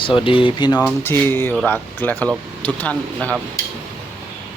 สวัสดีพี่น้องที่รักและเคารพทุกท่านนะครับ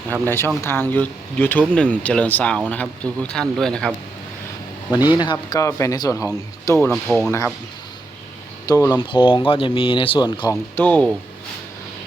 นะครับ ในช่องทาง You- YouTube หนึ่งเจริญซาวน์นะครับ ทุกทุกท่านด้วยนะครับ วันนี้นะครับก็เป็นในส่วนของตู้ลำโพงนะครับ ตู้ลำโพงก็จะมีในส่วนของตู้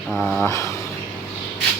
อ่า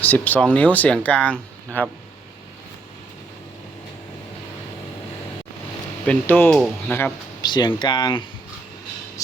12 นิ้วเสียงกลางนะครับ เป็นตู้นะครับเสียงกลาง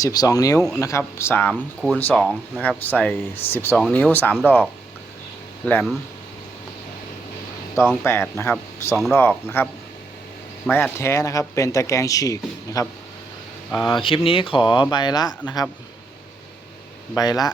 12 นิ้วนะครับ3คูณ2นะครับใส่ 12 นิ้ว 3 ดอก แหลม ตอง 8 นะครับ 2 ดอกนะครับ ไม้อัดแท้นะครับเป็นตะแกรงฉีกนะครับคลิปนี้ขอใบละนะครับ ใบละ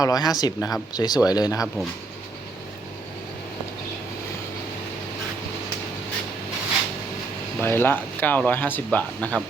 950 นะครับ สวย ๆ เลยนะครับผมใบละ 950 บาทนะครับ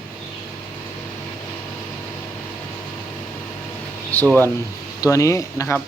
ส่วนตัวนี้นะครับ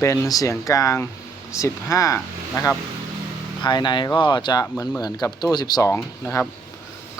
เป็นเสียงกลาง 15 นะครับ ภายในก็จะเหมือนเหมือนกับตู้ 12 นะครับ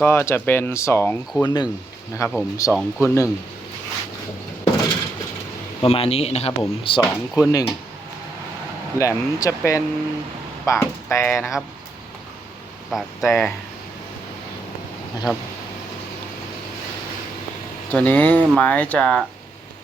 ก็จะเป็น2คูณ1นะครับผม2คูณ1ประมาณนี้นะครับผม2คูณ1แหลมจะเป็นปากแต่นะครับ ปากแต่นะครับ ตัวนี้ไม้จะ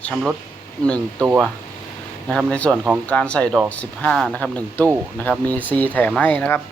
ชำรุด1 ตัวนะครับในส่วนของการใส่ดอก 15 นะครับ 1 ตู้นะครับมี C แถมให้นะครับ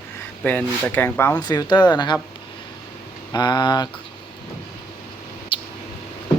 เป็นตะแกรงปั๊มฟิลเตอร์นะครับอ่า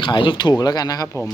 ขายถูกๆแล้วกันนะครับผม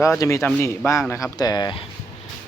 ก็จะมีตำหนิบ้างนะครับ แต่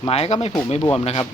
ไม้ก็ไม่ผุไม่บวมนะครับ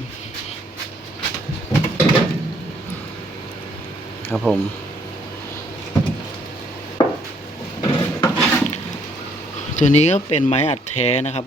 ครับผม ตัวนี้ก็เป็นไม้อัดแท้นะครับ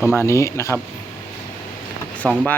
ประมาณนี้นะครับสองใบ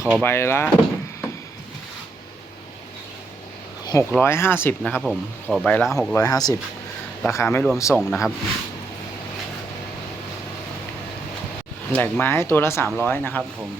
ขอใบละหกร้อยห้าสิบนะครับผม ขอใบละหกร้อยห้าสิบราคาไม่รวมส่งนะครับ แหลกไม้ตัวละสามร้อยนะครับผม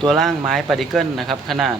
ตัวล่างไม้ปาร์ติเกิลนะครับ ขนาด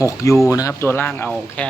6U นะครับ ตัวล่างเอาแค่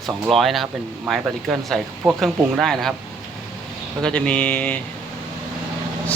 200 นะครับ เป็นไม้ปาร์ติเกิลใส่พวกเครื่องปรุงได้นะครับ แล้วก็จะมี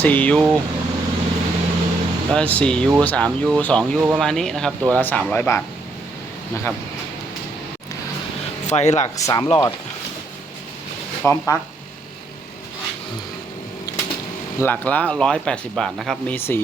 4U แล้ว 4U 3U 2U ประมาณนี้นะครับ ตัวละ 300 บาทนะครับ ไฟหลัก 3 หลอด พร้อมปลั๊ก หลักละ 180 บาทนะครับ มีสี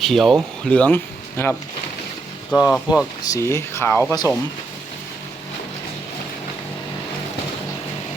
เขียวเหลืองนะครับ ก็พวกสีขาวผสม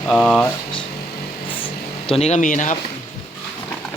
เอ่อตัวนี้ก็มีนะครับ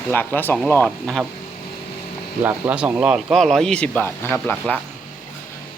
หลักละ 2 หลอดนะครับ หลักละ 2 หลอดก็ 120 บาทนะครับ หลักละ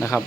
นะครับ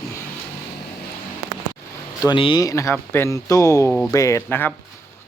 ตัวนี้นะครับเป็นตู้เบสนะครับ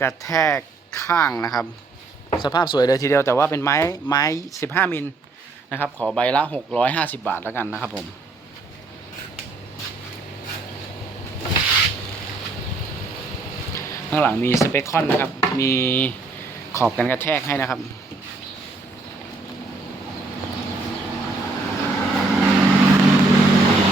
กระแทกข้างนะครับ สภาพสวยเลยทีเดียวแต่ว่าเป็นไม้ไม้15มิลนะครับขอใบละ650บาทแล้วกันนะครับผมข้างหลังมีสเปคคอนนะครับ มีขอบกันกระแทกให้นะครับ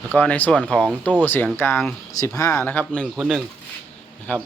แล้วก็ในส่วนของตู้เสียงกลาง 15 นะครับ1คูณ1นะครับ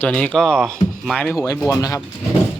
ตัวนี้ก็ไม้ไม่หูไม่บวมนะครับ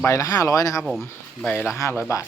ใบละ500นะครับ ผม ใบละ500บาท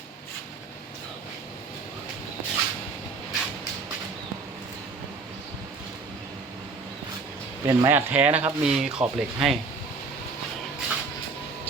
เป็นไม้อัดแท้นะครับ มีขอบเหล็กให้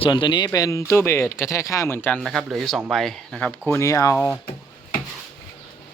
ส่วนตัวนี้เป็นตู้เบสกระแทกข้างเหมือนกันนะครับ เหลืออยู่สองใบนะครับ คู่นี้เอา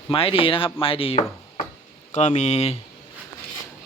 ไม้ดีนะครับ ไม้ดีอยู่ ก็มี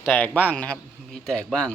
แตกบ้างนะครับ มีแตกบ้าง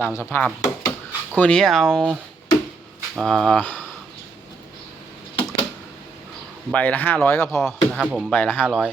ตามสภาพ คู่นี้เอาใบละห้าร้อยก็พอนะครับ ผมใบละห้าร้อย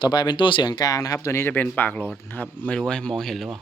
ต่อไปเป็นตู้เสียงกลางนะครับ ตัวนี้จะเป็นปากโหลดนะครับ ไม่รู้ว่ามองเห็นหรือเปล่า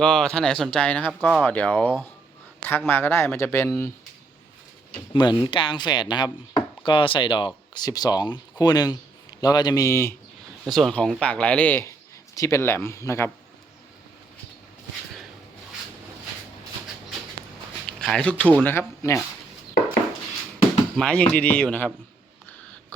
ก็ท่าไหนสนใจนะครับ ก็เดี๋ยวทักมาก็ได้มันจะเป็นเหมือนกลางแฝดนะครับ ก็ใส่ดอก 12 คู่หนึ่งแล้วก็จะมีในส่วนของปากหลายเล่ที่เป็นแหลมนะครับ ขายทุกถูกนะครับ เนี่ย ไม้ยังดีๆอยู่นะครับ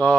ก็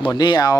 หมดนี่เอา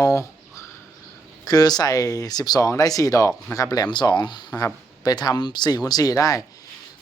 คือใส่ 12 ได้ 4 ดอกนะครับ แหลม 2 นะครับ ไปทำ4คูณ4ได้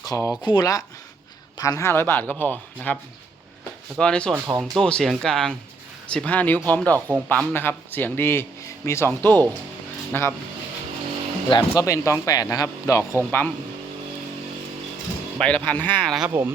ขอคู่ละ 1,500 บาทก็พอนะครับ แล้วก็ในส่วนของตู้เสียงกลาง 15 นิ้วพร้อมดอกโครงปั๊มนะครับ เสียงดีมี 2 ตู้นะครับ แหลมก็เป็นตอง 8 นะครับ ดอกโครงปั๊ม ใบละพันห้านะครับผม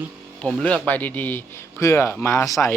ผมเลือกใบดีๆ เพื่อมาใส่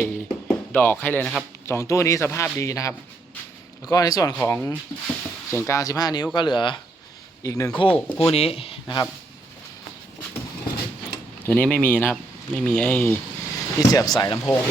ดอกให้เลยนะครับสองตู้นี้สภาพดีนะครับ แล้วก็ในส่วนของเสียงกลาง 15 นิ้วก็เหลืออีกหนึ่งคู่คู่นี้นะครับตัวนี้ไม่มีนะครับ ไม่มีไอ้ที่เสียบสายลำโพง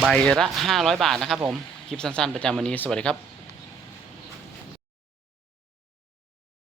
ใบละ 500 บาทนะครับผม คลิปสั้นๆ ประจำวันนี้สวัสดีครับ